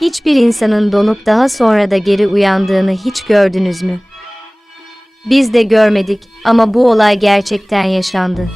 Hiçbir insanın donup daha sonra da geri uyandığını hiç gördünüz mü? Biz de görmedik ama bu olay gerçekten yaşandı.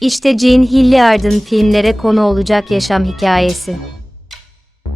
İşte Jean Hilliard'ın filmlere konu olacak yaşam hikayesi.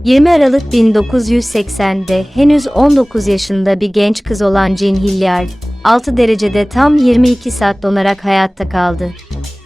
20 Aralık 1980'de henüz 19 yaşında bir genç kız olan Jean Hilliard, 6 derecede tam 22 saat donarak hayatta kaldı.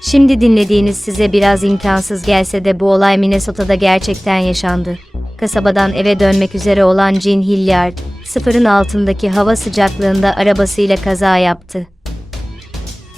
Şimdi dinlediğiniz size biraz imkansız gelse de bu olay Minnesota'da gerçekten yaşandı. Kasabadan eve dönmek üzere olan Jean Hilliard, sıfırın altındaki hava sıcaklığında arabasıyla kaza yaptı.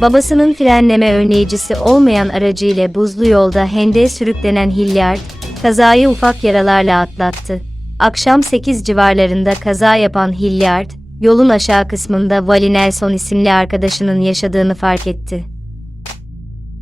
Babasının frenleme önleyicisi olmayan aracı ile buzlu yolda hendeğe sürüklenen Hilliard, kazayı ufak yaralarla atlattı. Akşam 8 civarlarında kaza yapan Hilliard, yolun aşağı kısmında Wally Nelson isimli arkadaşının yaşadığını fark etti.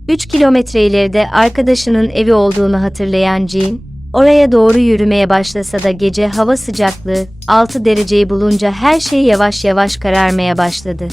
3 kilometre ileride arkadaşının evi olduğunu hatırlayan Jean, oraya doğru yürümeye başlasa da gece hava sıcaklığı 6 dereceyi bulunca her şey yavaş yavaş kararmaya başladı.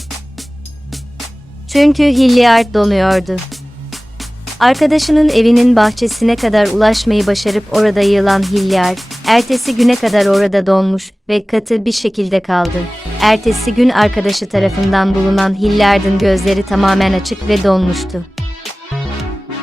Çünkü Hilliard donuyordu. Arkadaşının evinin bahçesine kadar ulaşmayı başarıp orada yığılan Hilliard, ertesi güne kadar orada donmuş ve katı bir şekilde kaldı. Ertesi gün arkadaşı tarafından bulunan Hilliard'ın gözleri tamamen açık ve donmuştu.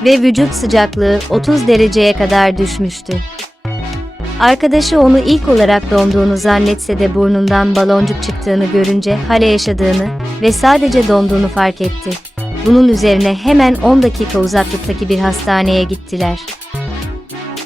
Ve vücut sıcaklığı 30 dereceye kadar düşmüştü. Arkadaşı onu ilk olarak donduğunu zannetse de burnundan baloncuk çıktığını görünce hale yaşadığını ve sadece donduğunu fark etti. Bunun üzerine hemen 10 dakika uzaklıktaki bir hastaneye gittiler.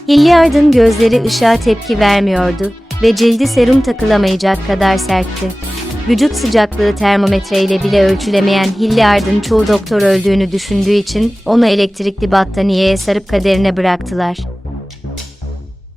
Hilliard'ın gözleri ışığa tepki vermiyordu ve cildi serum takılamayacak kadar sertti. Vücut sıcaklığı termometre ile bile ölçülemeyen Hilliard'ın çoğu doktor öldüğünü düşündüğü için onu elektrikli battaniyeye sarıp kaderine bıraktılar.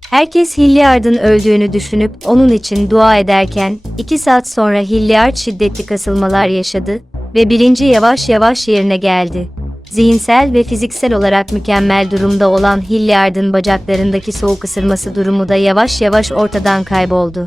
Herkes Hilliard'ın öldüğünü düşünüp onun için dua ederken, iki saat sonra Hilliard şiddetli kasılmalar yaşadı ve bilinci yavaş yavaş yerine geldi. Zihinsel ve fiziksel olarak mükemmel durumda olan Hilliard'ın bacaklarındaki soğuk ısırması durumu da yavaş yavaş ortadan kayboldu.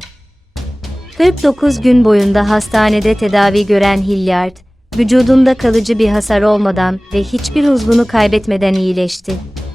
49 gün boyunda hastanede tedavi gören Hilliard, vücudunda kalıcı bir hasar olmadan ve hiçbir uzvunu kaybetmeden iyileşti.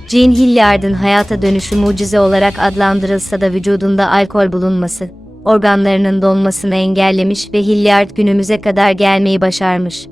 Jean Hilliard'ın hayata dönüşü mucize olarak adlandırılsa da vücudunda alkol bulunması, organlarının donmasını engellemiş ve Hilliard günümüze kadar gelmeyi başarmış.